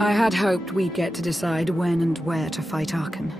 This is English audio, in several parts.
I had hoped we'd get to decide when and where to fight Arcann.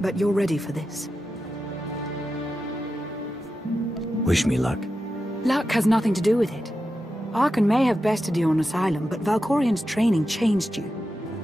But you're ready for this. Wish me luck. Luck has nothing to do with it. Arcann may have bested you on Asylum, but Valkorion's training changed you.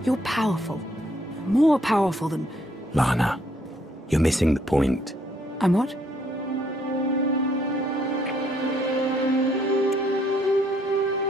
You're powerful. More powerful than... Lana, you're missing the point. I'm what?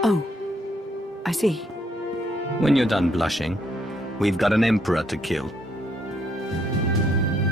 Oh. I see. When you're done blushing, we've got an emperor to kill.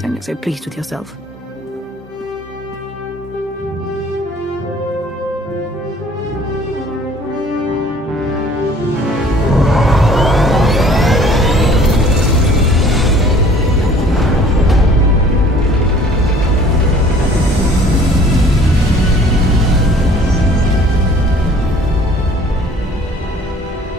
Don't look so pleased with yourself.